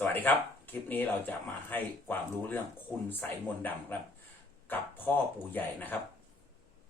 สวัสดีครับ คลิปนี้เราจะมาให้ความรู้เรื่องคุณใสยมนต์ดำครับ กับพ่อปู่ใหญ่นะครับ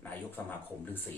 นายกสมาคมฤาษี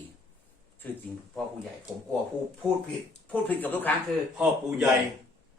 ชื่อจริงพ่อปู่ใหญ่ผมกลัวพูดพูดผิด พูดผิดกับทุกครั้งคือพ่อปู่ใหญ่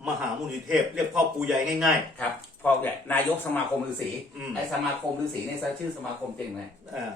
มหามุนีเทพ เรียกพ่อปู่ใหญ่ง่าย ครับพ่อใหญ่นายกสมาคมฤาษีอืม ไอสมาคมฤาษีเนี่ยชื่อสมาคมเต็มไหมๆอ่า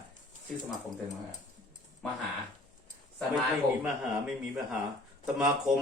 ชื่อสมาคมเต็มไหมครับมหาสไม่มาไม่คมมีมหาไม่มีมหา สมาคม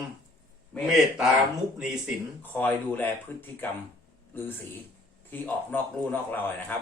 เมเมตตตาตามุนีศิลป์คอยดูแลพฤติกรรมฤาษีที่ออกนอกลู่นอกรอยนะครับ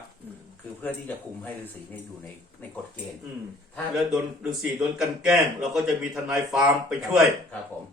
คือเพื่อที่จะคุมให้ฤาษีเนี่ยอยู่ในในกฎเกณฑ์อืมถ้าแล้วโดนฤาษีโดนกลันแกล้ง เราก็จะมีทนายฟาร์มไปช่วยครับผม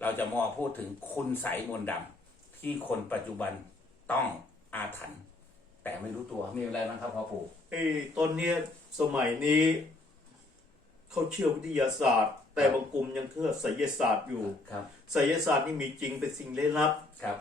เราจะมาพูดถึงคุณใสยมนต์ดำที่คนปัจจุบันต้องอาถรรพ์แต่ไม่รู้ตัวมีอะไรบ้างครับพ่อปู่ไอ้ตอนเนี้ยสมัยนี้ เขาเชื่อวิทยาศาสตร์ แต่บางกลุ่มยังเชื่อไสยศาสตร์อยู่ครับไสยศาสตร์นี่มีจริงเป็นสิ่งลี้ลับ ครับ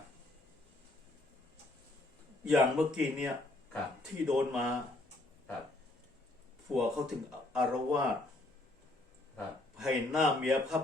อย่างเมื่อกี้เนี่ยครับ ที่โดนมาครับผัวเขาถึงอารวาสครับ ให้หน้าเมียพับ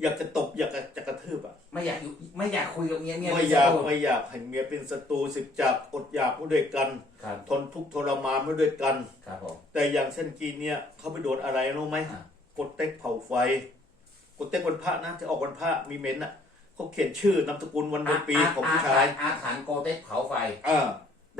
อยากจะตบอยากจะกระทืบอะไม่อยากอยู่ไม่อยากคุยกับเมียเมียไม่เป็นอยากศัตรูไม่อยากให้เมียเป็นศัตรูสึกจากอดอยากมาด้วยกัน ครับ ทนทุกข์ทรมานมาด้วยกัน ครับผมแต่อย่างเช่นจีนเนี่ยเขาไปโดนอะไรรู้ไหมอะ กดเต็กเผาไฟ กดเต็กวันพระนะ จะออกวันพระมีเมนอะเขาเขียนชื่อนามสกุลวันเดือนปีของผู้ชายอาถรรพ์โกเต็กเผาไฟอ่า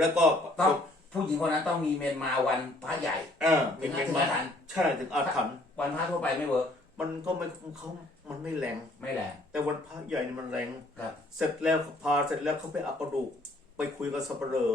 แล้วก็ต้องผู้หญิงคนนั้นต้องมีเมนมาวันพระใหญ่อ่าถึมีงเมนถึงมาอาถรรพ์ใช่ถึงอาถรรพ์วันพระทั่วไปไม่เวิร์กมันก็ไม่เขามันไม่แรงไม่แรง แต่วันพระใหญ่นี่มันแรงครับเสร็จแล้วพาเสร็จแล้วเขาไปเอากระดูกไปคุยกับสับเปลอ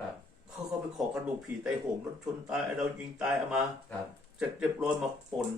ครับเขาก็ไปขอกระดูกผีไตโหงรถชนตายไอ้เรายิงตายเอามาครับ เสร็จเรียบร้อยมาปน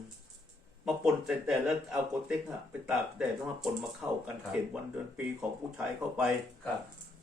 มาปนเสร็จแต่แล้วเอาโกเต็กอะไปตากแดดแล้วมาปนมาเข้ากันเขียนวันเดือนปีของผู้ชายเข้าไป ครับ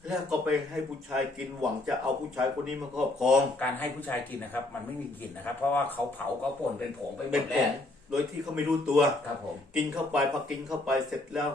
แล้วก็ไปให้ผู้ชายกินหวังจะเอาผู้ชายคนนี้มาครอบครองการให้ผู้ชายกินนะครับ มันไม่มีกลิ่นนะครับ เพราะว่าเขาเผาเขาป่นเป็นผงไปหมเป็นดผแล้วงโดยที่เขาไม่รู้ตัว ครับผม กินเข้าไปพอกินเข้าไปเสร็จแล้ว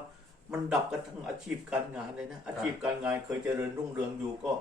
มันดับกันทั้งอาชีพการงานเลยนะอาชีพการงานเคยเจริญรุ่งเรืองอยู่ก็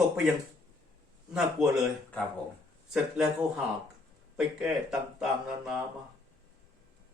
ตกไปอยังน่ากลัวเลย ครับผม เสร็จแล้วเขาหากไปแก้ต่างๆนานามา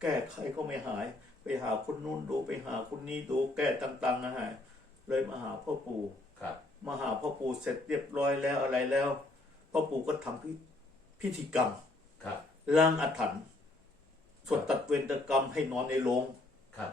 แก้ไขก็ไม่หาย ไปหาคนนู้นดูไปหาคนนี้ดูแก้ต่างๆนะหายเลยมาหาพ่อปู่ครับ มาหาพ่อปู่เสร็จเรียบร้อยแล้วอะไรแล้วพ่อปู่ก็ทำพิพิธีกรรมครับล้างอาถรรพ์สวดตัดเวรตกรรมให้นอนในโรงครับ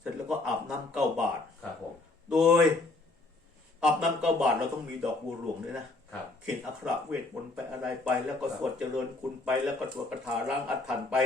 เสร็จแล้วก็อาบน้ำเก้าบาทครับผมโดย อาบน้ำเก้าบาทเราต้องมีดอกบัวหลวงด้วยนะครับ เขียนอักขระเวทมนต์ไปอะไรไป แล้วก็ครับสวดเจริญคุณไป แล้วก็สวดคาถาล้างอาถรรพ์ไป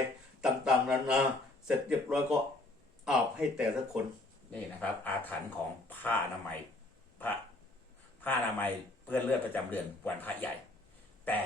ต่างๆนานาเสร็จเรียบร้อยก็อาบให้แต่ละคนนี่นะครับ อาถรรพ์ของผ้าอนามัยผ้าผ้าอนามัยเปื้อนเลือดประจำเดือนวันพระใหญ่ แต่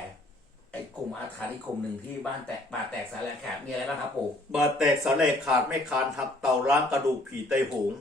ไอ้กลุ่มอาถรรพ์อีกกลุ่มหนึ่งที่บ้านแตกบาดแตกสาแหลกแขกมีอะไรบ้างครับปู่บาดแตกสาแหลกขาดไม่ขาดหักเต่าล้างกระดูกผีไตโหง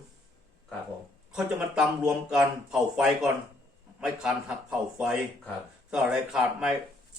ครับผม เขาจะมาตำรวมกันเผาไฟก่อน ไม่ขาดหักเผาไฟครับสาแหลกขาดไม่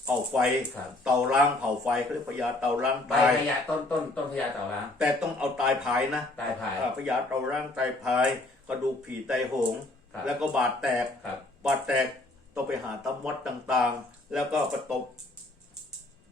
เผาไฟ ครับเต่าล้างเผาไฟเขาเรียกพญาเต่าล้างใบตาย พญาต้นต้นต้นพญาเต่าล้างแต่ต้องเอาตายภายนะตายพาย อ่าพญาเต่าร่างไตรพายกระดูกผีไตโหง ครับ แล้วก็บาดแตก ครับ บาดแตกต้องไปหาตำวัดต่างๆ แล้วก็ประตบ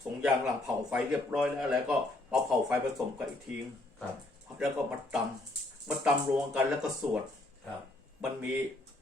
ผงยางหลังเผาไฟเรียบร้อยแล้ว แล้วก็เอาเผาไฟผสมกับอีกทีครับ แล้วก็มาตำมาตำรวมกันแล้วก็สวด ครับมันมี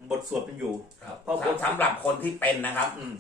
บทสวดมันอยู่ ครับเพราะผมสำหรับคนที่เป็นนะครับอืม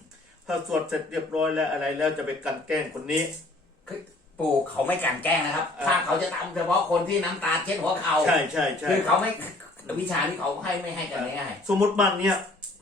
ถ้าสวดเสร็จเรียบร้อยแล้วอะไรแล้วจะไปกลันแกล้งคนนี้ คือปู่เขาไม่กลันแกล้งนะครับอ่าถ้าเขาจะทำเฉพาะคนที่น้ำตาเช็ดหัวเขาใช่ใช่ใช่คือเขาไม่วิชาที่เขาให้ไม่ให้กันง่ายสมมติบ้านเนี้ย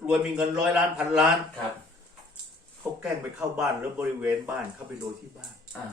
รวยมีเงินร้อยล้านพันล้าน ๆครับ เขาแกล้งไปเข้าบ้านแล้วบริเวณบ้านเข้าไปโรยที่บ้าน อ่า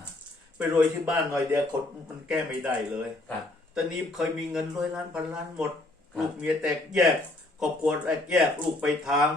ไปโรยที่บ้านหน่อยเดียวคนมันแก้ไม่ได้เลย ครับ ตอนนี้เคยมีเงินร้อยล้านพันล้านหมดครับ ลูกเมียแตกแยกครอบครัวแตกแยกลูกไปทาง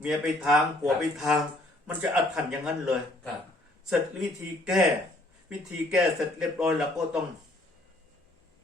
เมียไปทางผัวไปทาง มันจะอัดขันอย่างนั้นเลยครับเสร็จวิธีแก้ วิธีแก้เสร็จเรียบร้อยแล้วก็ต้อง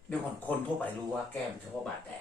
เดี๋ยวคนคนทั่วไปรู้ว่าแก้เป็นเฉพาะบาดแผล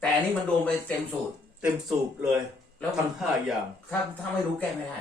แต่อันนี้มันโดนไปเต็มสูตร เต็มสูบเลยแล้วมันทั้งห้าอย่าง ถ้าถ้าไม่รู้แก้ไม่ได้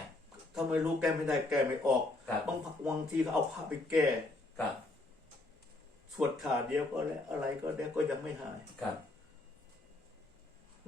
ถ้าไม่รู้แก้ไม่ได้แก้ไม่ออกครับ บางบางทีก็เอาผ้าไปแก้ ครับสวดขาเดียวก็แล้วอะไรก็แล้วก็ยังไม่หาย ครับ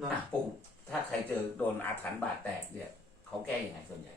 นะอะปู่ถ้าใครเจอโดนอาถรรพ์บาดแตกเนี่ยเขาแก้ยังไงส่วนใหญ่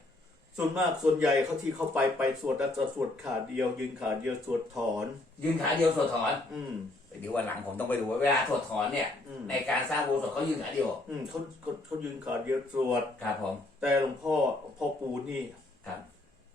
ส่วนมากส่วนใหญ่เขาที่เข้าไปไปสวดแล้วจะสวดขาเดียว ยืนขาเดียวสวดถอน ยืนขาเดียวสวดถอนอืม เดี๋ยววันหลังผมต้องไปดูว่าเวลาสวดถอนเนี่ย อืมในการสร้างโบสถ์เขายืนขาเดียวอืมเขาเขาเขายืนขาเดียวสวด ครับผมแต่หลวงพ่อพ่อปู่นี่ครับ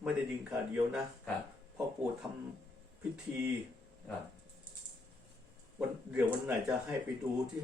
ไม่ได้ยืนขาเดียวนะครับพ่อปู่ทำพิธี ครับวันเดี๋ยววันไหนจะให้ไปดูที่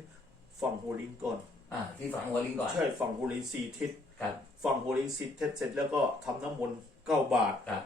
ฝั่งหัวลิงก่อน อ่าที่ฝังหัวลิงก่อนใช่ฝั่งหัวลิงสี่ทิศครับฝั่งหัวลิงสี่ทิศเสร็จแล้วก็ทำน้ำมนต์เก้าบาทครับ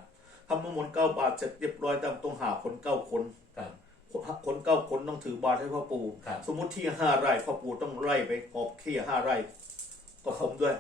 ทำน้ำมนต์เก้าบาทเสร็จเรียบร้อยต้องต้องหาคนเก้าคน ครับ คนคนเก้าคนต้องถือบาตรให้พ่อปู่ ครับ สมมุติที่ห้าไร่พ่อปู่ต้องไล่ไปออกที่ห้าไร่ ก็ผมด้วย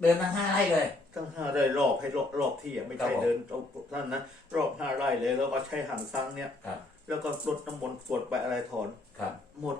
เดินทั้งห้าไร่เลย ทั้งห้าไร่รอบให้รอบรอบที่อะไม่ใช่ครับผม เดินเอาท่านนะรอบห้าไร่เลยแล้วก็ใช้หางซังเนี่ย ครับ แล้วก็รดน้ำมนต์สวดไปอะไรถอน ครับ หมด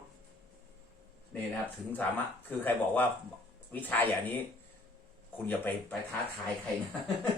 นี่นะครับ ถึงสามารถคือใครบอกว่าวิชาอย่างนี้ คุณอย่าไปไปท้าทายใครนะ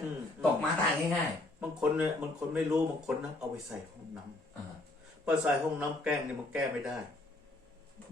อืมตกมาทางง่ายบางคนเนี่ยบางคนไม่รู้บางคนนะเอาไปใส่ห้องน้ๆอ่าำพอใส่ห้องน้ำแกล้งเนี่ยมันแก้ไม่ได้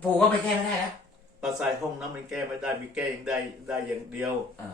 ปู่ก็ไปแก้ไม่ได้นะพอใส่ห้องน้ำมันแก้ไม่ได้ มีแก้อย่างได้ได้อย่างเดียว อ่า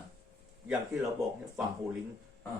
อย่างที่เราบอกเนี่ยฝั่งโหลิง อ่า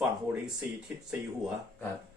ฝั่งโหลิงสี่ทิศสี่หัว ครับเออ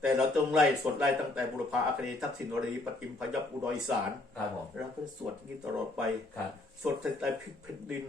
แต่เราต้องไล่สวดไล่ตั้งแต่บุรพาอาคเนย์ทักษิณวรีปฏิมพยัพอุดรอีสานครับผมเราก็สวดอย่างนี้ตลอดไปครับสวดเสร็จแล้วพลิกแผ่นดิน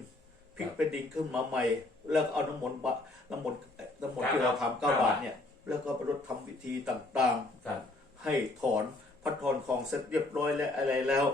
พลิกแผ่นดินขึ้นมาใหม่ แล้วก็เอาน้ำมนต์บะน้ำมนต์เอ่อน้ำมนต์ที่เราทำเก้าบาทเนี่ย แล้วก็ไปรดทำพิธีต่างครับๆให้ถอนพัดถอนของเสร็จเรียบร้อยและอะไรแล้ว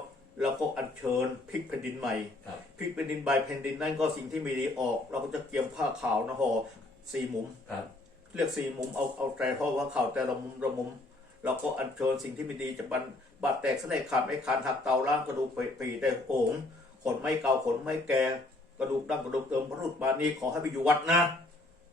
แล้วก็อัญเชิญพลิกแผ่นดินใหม่ครับพลิกแผ่นดินใบแผ่นดินนั่นก็สิ่งที่ไม่ดีออก เราก็จะเกี่ยมผ้าขาวนะห่อสี่มุมครับ เรียกสี่มุมเอาเอาแต่ห่อว่าเขาแต่ละมุมละมุมเราก็อัญเชิญสิ่งที่ไม่ดีจะบันบาดแตกสลายขาดไม่ขาดหักเตาล่างกระดูกปีได้โป่งขนไม่เก่าขนไม่แก่กระดูกดั้งกระดูกเติมพระรุษบานี้ขอให้ไปอยู่วัดนะ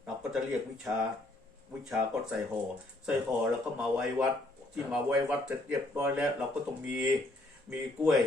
เราก็จะเรียกวิชาวิชาก็ใส่ห่อใส่ห่อแล้วก็มาไว้วัดที่มาไว้วัดเสร็จเรียบร้อยแล้ว เราก็ต้องมีมีกล้วย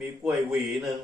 มีกล้วยหวีหนึ่ง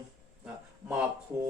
นะมาคู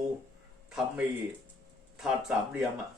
ทำมีถาดสามเหลี่ยมอะ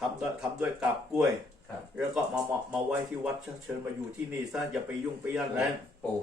ทำด้วยทำด้วยกับกล้วย ครับแล้วก็มามามาไว้ที่วัดเชิญมาอยู่ที่นี่ซะอย่าไปยุ่งไปยันแล้วปู่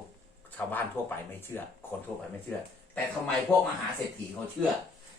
ชาวบ้านทั่วไปไม่เชื่อ คนทั่วไปไม่เชื่อ แต่ทำไมพวกมหาเศรษฐีเขาเชื่อ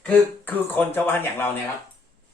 คือคือคนชาวบ้านอย่างเราเนี่ยครับ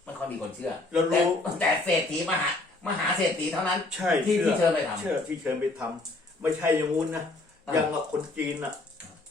ไม่ค่อยมีคนเชื่อเรารู้แต่แต่เศรษฐีมหามหาเศรษฐีเท่านั้น ใช่ที่เชื่ที่อเชิญไปทำ เชื่อที่เชิญไปทำไม่ใช่อย่างงู้นนะอ่าอย่างกับคนจีนอะ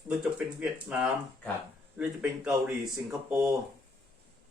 หรือจะเป็นเวียดนาม ครับ หรือจะเป็นเกาหลีสิงคโปร์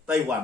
ไต้หวัน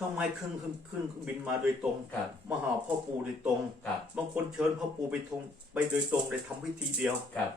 ทำไมขึ้นขึ้นขึ้นเครื่องบินมาโดยตรงครับมาหาพ่อปู่โดยตรงครับ บางคนเชิญพ่อปู่ไปทงไปโดยตรงเลยทำพิธีเดียวครับ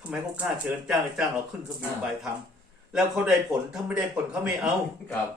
ทำไมเขากล้าเชิญจ้างให้จ้างเราขึ้นเครื่องบินอ่า ไปทำแล้วเขาได้ผลถ้าไม่ได้ผลเขาไม่เอา ครับ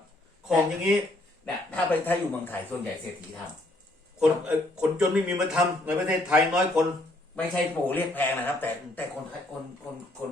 ของอย่างนี้ เนี่ยถ้าไปถ้าอยู่เมืองไทยส่วนใหญ่เศรษฐีทำคนเอ่อคนจนไม่มีมาทำในประเทศไทยน้อยคนไม่ใช่ปู่เรียกแพงนะครับ แต่แต่คนไทยคนคนคน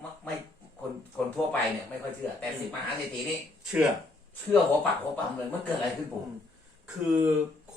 ไม่ไม่ คนคนทั่วไปเนี่ยไม่ค่อยเชื่อ แต่สิบมหาเศรษฐีนี่เชื่อ เชื่อหัวปักหัวปั๊มเลยมันเกิดอะไรขึ้นปู่คือ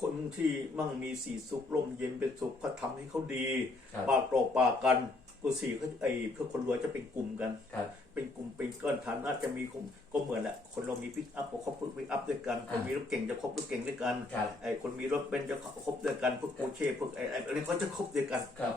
คนที่มั่งมีสีสุขลมเย็นเป็นสุขเขาทำให้เขาดีครับปากต่อปากกันกุศลเขาไอ้เพื่อคนรวยจะเป็นกลุ่มกันครับเป็นกลุ่มเป็นก้อนฐานอาจจะมีคงก็เหมือนแหละคนเรามีพิกอัพก็คบพิกอัพด้วยกันคนอ่ามีมีรถเก่งจะคบรถเก่งด้วยกันครับไอ้คนมีรถเบนซ์จะคบด้วยกันพวกโปเช่พวกไอ้ไอ้อะไรเขาจะคบด้วยกันครับ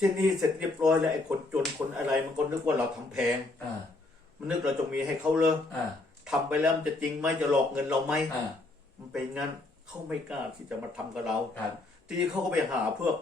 ที่นี่เสร็จเรียบร้อยแล้วไอ้คนจนคนอะไรมันก็นึกว่าเราทำแพงอ่ามันนึกเราจะมีให้เขาเลยอ่าทำไปแล้วมันจะจริงไหมจะหลอกเงินเราไหมอ่ามันเป็นงั้นเขาไม่กล้าที่จะมาทำกับเราครับทีนี้เขาก็ไปหาพวก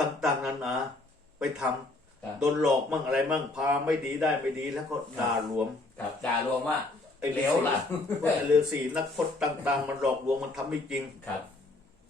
ต่างๆนานาไปทำครับโดนหลอกมั่งอะไรมั่งพาไม่ดีได้ไม่ดีแล้วก็ด่ารวมครับด่ารวมว่าไอ้เหลวหลังว่าไอ้เรือสีนักพจน์ต่าง ๆ มันหลอกลวงมันทำไม่จริงครับ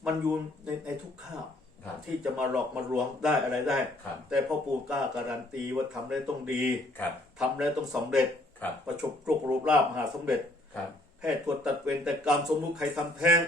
มันอยู่ในในทุกข้าวครับ ที่จะมาหลอกมาลวงได้อะไรได้ครับแต่พ่อปู่กล้าการันตีว่าทำได้ต้องดีครับทำแล้วต้องสำเร็จครับประชบโรครูปลาบมหาสำเร็จครับแพทย์ตรวจตัดเวรแต่การสมมุติใครทำแท้ง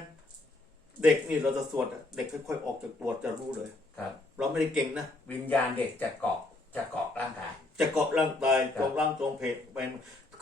เด็กนี่เราจะสวดอะเด็กค่อยๆออกจากตรวจจะรู้เลยครับเราไม่ได้เก่งนะวิญญาณเด็กจะเกาะจะเกาะร่างกาย จะเกาะร่างกายครับตรงร่างตรงเพศไป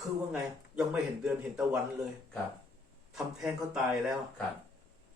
คือว่าไง ยังไม่เห็นเดือนเห็นตะวันเลยครับทำแท้งเขาตายแล้วครับ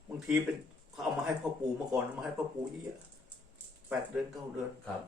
บางทีเป็น เขาเอามาให้พ่อปู่มาก่อนเอามาให้พ่อปู่นี่อะแปดเดือนเก้าเดือนครับ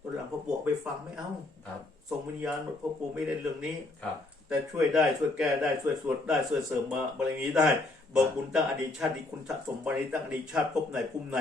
ตอนหลังพ่อปู่เอาไปฟังไม่เอาครับส่งวิญญาณหมดพ่อปู่ไม่ได้เรื่องนี้ครับ แต่ช่วยได้ช่วยแก้ได้ช่วยสวดได้ช่วยเสริมมาบารมีได้เบิกบุญตั้งอดีตชาติดีคุณสะสมบารมีตั้งอดีตชาติพบไหนภูมิไหน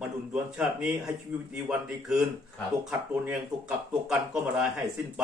มาดุลดวงชาตินี้ให้ชีวิตดีวันดีคืนครับตัวขัดตัวเนียงตัวกลับตัวกันก็มาลายให้สิ้นไป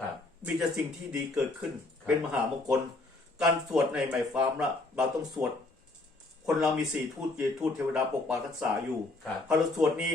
ครับมีแต่สิ่งที่ดีเกิดขึ้นครับเป็นมหามงคล การสวดในหมายความละเราต้องสวด คนเรามีสี่ทูตเยทูตเทวดาปกปักรักษาอยู่ครับพอเราสวดนี้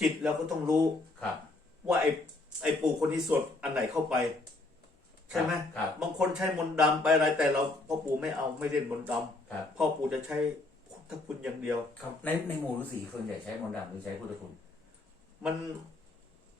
จิตเราก็ต้องรู้ครับ ว่าไอ้ไอ้ปู่คนที่สวดอันไหนเข้าไป ใช่ไหมครับ บางคนใช้มนต์ดำไปอะไรแต่เราพ่อปู่ไม่เอาไม่เล่นมนต์ดครับำพ่อปู่จะใช้พุทธคุณอย่างเดียว ครับในในหมู่ฤาษีส่วนใหญ่ใช้มนต์ดำหรือใช้พุทธคุณมัน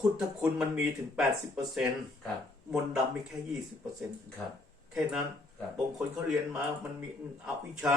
พุทธคุณมันมีถึง 80%เครับมนต์ดำมีแค่ 20%ครับ แค่นั้นครับ บางคนเขาเรียนมา มันมีอวิชชา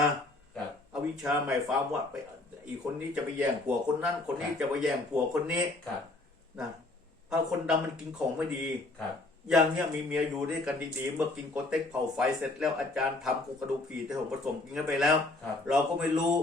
ครับ อวิชชาหมายความว่าไปอีกคนนี้จะไปแย่งผัวคนนั้น คนนี้จะไปแย่งผัวคนนี้ครับนะเพราะคนดำมันกินของไม่ดี ครับอย่างเนี้ยมีเมียอยู่ด้วยกันดีๆ เมื่อกินโกเต็กเผาไฟเสร็จแล้วอาจารย์ทำกูกระดูกผีที่ผมผสมกินกันไปแล้ว ครับเราก็ไม่รู้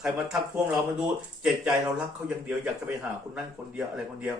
ใครมาทักท้วงเราไม่รู้เจตใจเรารักเขาอย่างเดียวอยากจะไปหาคนนั้นคนเดียวอะไรคนเดียว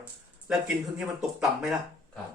แล้วกินพวกนี้มันตกต่ำไหมล่ะ ครับ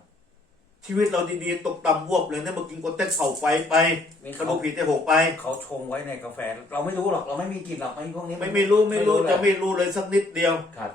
ชีวิตเราดีๆตกต่ำวบเลยนะเมื่อกินโกเต็กเผาไฟไปนี่กระเขาดูกผีที่หกไป เขาชงไว้ในกาแฟ เราไม่รู้หรอกเราไม่มีกลิ่นหรอกไอ้พวกนี้ไม่ไม่รู้ไม่รู้เลยจะไม่รู้เลยสักนิดเดียว ครับ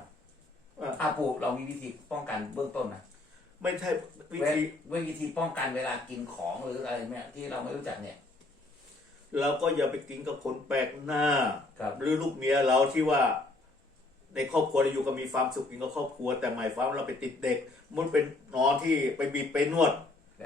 อะ อาปูเรามีวิธีป้องกันเบื้องต้นนะไม่ใช่วิเวธีวิธีป้องกันเวลากินของหรืออะไรเนี่ยที่เราไม่รู้จักเนี่ย เราก็อย่าไปกินกับคนแปลกหน้า ครับ หรือลูกเมียเราที่ว่า ในครอบครัวเราอยู่ก็มีความสุขกินกับครอบครัว แต่หมายความว่าเราไปติดเด็ก มันเป็นหมอที่ไปบีบไปนวด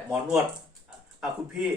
หมอนวดอะคุณพี่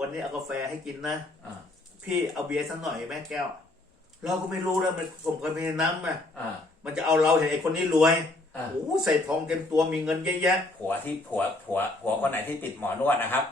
วันนี้เอากาแฟให้กินนะอ่าพี่เอาเบียร์สักหน่อยแม่แก้ว เราก็ไม่รู้แล้วมันผมเคยไปในน้ำมาอ่ามันจะเอาเราเห็นไอ้คนนี้รวยอ่าโอ้โหใส่ทองเต็มตัวมีเงินเยอะแยะผัวที่ผัวผัวผัวคนไหนที่ติดหมอนวดนะครับ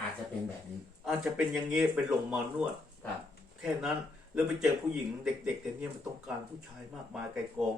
อาจจะเป็นแบบนี้อาจจะเป็นอย่างนี้เป็นหลงหมอนวด ครับ แค่นั้น แล้วไปเจอผู้หญิงเด็กๆเดี๋ยวนี้มันต้องการผู้ชายมากมายไกลกอง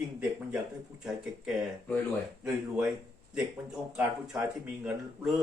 ยิ่งเด็กมันอยากได้ผู้ชายแก่รวยรวยๆรวยๆเด็กมันต้องการผู้ชายที่มีเงินหรือ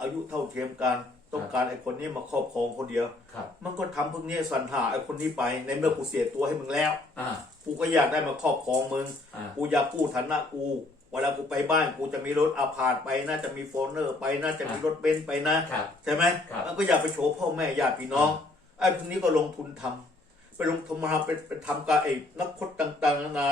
อายุเท่าเทียมกันต้องการไอ้คนนี้มาครอบครองคนเดียวๆครับ มันก็ทำพวกนี้สรรหาไอ้คนนี้ไปในเมื่อกูเสียตัวให้มึงแล้ว อ่า กูก็อยากได้มาครอบครองมึง อ่ากูอยากกู้ฐานะกู เวลากูไปบ้านกูจะมีรถอาพาธไปน่าจะมีโฟร์เนอร์ไปน่าจะมีรถเบนซ์ไปนะ ครับ ใช่ไหมครับ มันก็อยากไปโชว์พ่อแม่ญาติพี่น้องไอ้พวกนี้ก็ลงทุนทำไปลงทุนมาเป็นเป็นทำกับไอ้นักพจน์ต่างๆนานา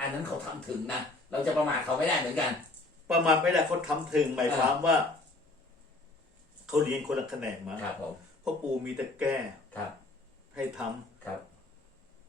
อันนั้นเขาทำถึงนะเราจะประมาทเขาไม่ได้เหมือนกัน ประมาณไม่ได้เขาทำถึงหมายความว่าเขาเรียนคนละแขนงมาครับผมพ่อปู่มีแต่แก้ครับ ให้ทำครับ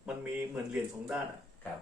มันมีเหมือนเรียนสองด้านอะครับ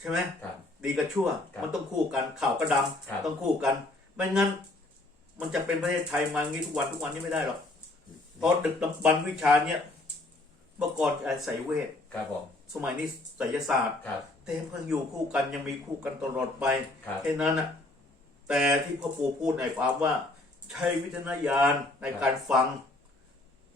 ใช่ไหมครับ ดีกับชั่วครับมันต้องคู่กันข่าวก็ดครับำต้องคู่กัน ไม่งั้น มันจะเป็นประเทศไทยมางี้ทุกวันทุกวันนี้ไม่ได้หรอก เพราะดึกดำบรรพ์วิชาเนี่ยเมื่อก่อนอาศัยเวท ครับผม สมัยนี้ไสยศาสตร์ ครับ แต่เพิ่งอยู่คู่กันยังมีคู่กันตลอดไปครับ แค่นั้นนะแต่ที่พ่อปู่พูดในความว่า ใช้วิจารณญาณในการฟัง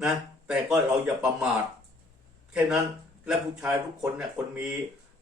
นะ แต่ก็เราอย่าประมาท แค่นั้นและผู้ชายทุกคนเนี่ยคนมี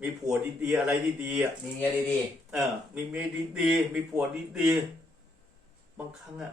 มีผัวดีๆอะไรดีๆอะ มีเงี้ยดีเออมีเมียดีๆมีผัวดีๆบางครั้งอะ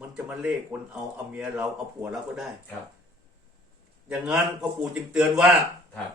มันจะมาเล่คนเอาเอาเมียเราเอาผัวเราก็ได้ๆครับ อย่างนั้นพ่อปู่จึงเตือนว่าครับ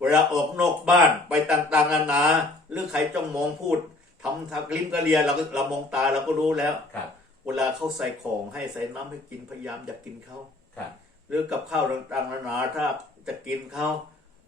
เวลาออกนอกบ้านไปต่างๆนานาหรือใครจ้องมองพูดทำทักลิ้มกระเลียเราก็เรามองตาเราก็รู้แล้วครับ เวลาเขาใส่ของให้ใส่น้ำให้กินพยายามอย่ากกินเขาครับ หรือกับข้าวต่างๆนานาถ้าจะกินเขา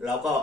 เราก็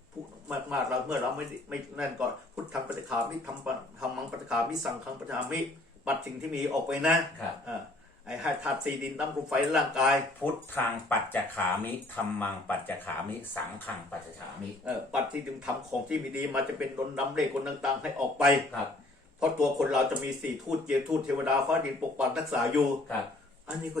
พูดมากๆเราเมื่อเราไม่ไม่นั่นก็พุทธังปฏิคามิทำปะทำมังปฏิคามิสั่งคังปฏิคามิ ปัดสิ่งที่มีออกไปนะครับอ่าไอ้ให้ธาตุสี่ดินน้ำลมไฟร่างกาย พุทธังปัจจขามิธรรมังปัจจขามิ สังขังปัจจขามิเอ่อปัดที่ดึงทำของที่มีดีมาจะเป็นดนดำเลขคนต่างๆ ให้ออกไป ครับ เพราะตัวคนเราจะมีสี่ทูตเจียทูตเทวดาฟ้าดินปกปักรักษาอยู่ ครับ อันนี้ก็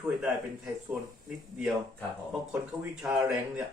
ช่วยได้เป็นแค่ส่วนนิดเดียว ครับผม บางคนเขาวิชาแรงเนี่ย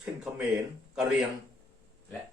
เช่นเขมรกะเหรียง และ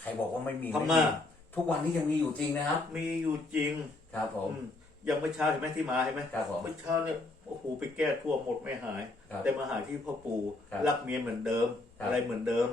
ใครบอกว่าไม่มีพม่า ไทุกวันนี้ยังมีอยู่จริงนะครับ มีอยู่จริง ครับผม อืมอย่างเมื่อเช้าเห็นไหมที่มาเห็นไหมครับผมเมื่อเช้าเนี่ยโอ้โหไปแก้ทั่วหมดไม่หาย ครับแต่มาหาที่พ่อปู่ครับรักเมียเหมือนเดิม ครับ อะไรเหมือนเดิม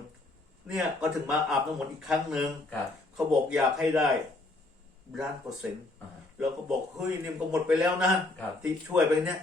เนี่ยก็ถึงมาอาบน้ำมนต์อีกครั้งหนึ่งครับเขาบอกอยากให้ได้ล้านเปอร์เซ็นต์อ่าแล้วก็บอกเฮ้ยนี่มันก็หมดไปแล้วนะ ครับที่ช่วยไปเนี่ย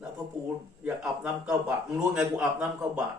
แล้วพ่อปู่อยากอาบน้ำเก้าบาทมึงรู้ไงกูอาบน้ำเก้าบาท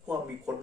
เพราะว่ามีคน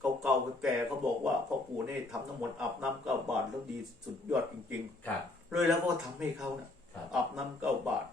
เก่าๆแก่ๆเขาบอกว่าพ่อปู่นี่ทำน้ำมนต์อาบน้ำเก้าบาทแล้วดีสุดยอดจริง ครับ ๆ เลยแล้วก็ทำให้เขาเนี่ยครับ อาบน้ำเก้าบาท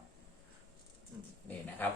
นี่นะครับ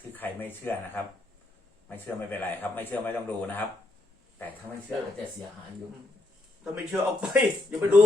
คือใครไม่เชื่อนะครับ ไม่เชื่อไม่เป็นไรครับ ไม่เชื่อไม่ต้องดูนะครับ แต่ถ้าไม่เชื่ออาจจะเสียหายอยู่ถ้าไม่เชื่อเอาไป อย่าไปดู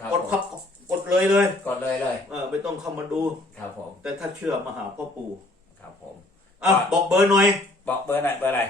ครับกดผมพับกดเลยเลยกดเลยเลยเออไม่ต้องเข้ามาดู ครับผมแต่ถ้าเชื่อมาหาพ่อปู่ครับผม อะบอกเบอร์หน่อยบอกเบอร์หน่อยเบอร์อะไร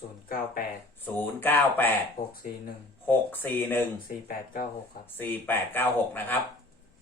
ศูนย์เก้าแปดศูนย์เก้าแปดหกสี่หนึ่งหกสี่หนึ่งสี่แปดเก้าหกครับสี่แปดเก้าหกนะครับ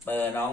เบอร์น้อง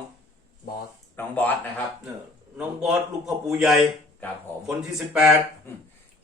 บอส น้องบอสนะครับเนี่ยน้องบอสลูกพ่อปู่ใหญ่ครับผมคนที่สิบแปด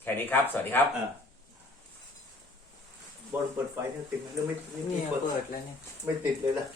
แค่นี้ครับ สวัสดีครับ อะบอลเปิดไฟเนี่ยติดไหมหรือไม่ไม่นี่ไม่เปิดเปิดแล้วเนี่ยไม่ติดเลยล่ะ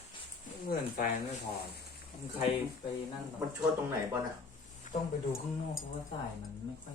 เงื่อนไฟไม่พอใครไปนั่นก่อนมันช็อตตรงไหนบอลอะ ต้องไปดูข้างนอกเพราะว่าสายมันไม่ค่อย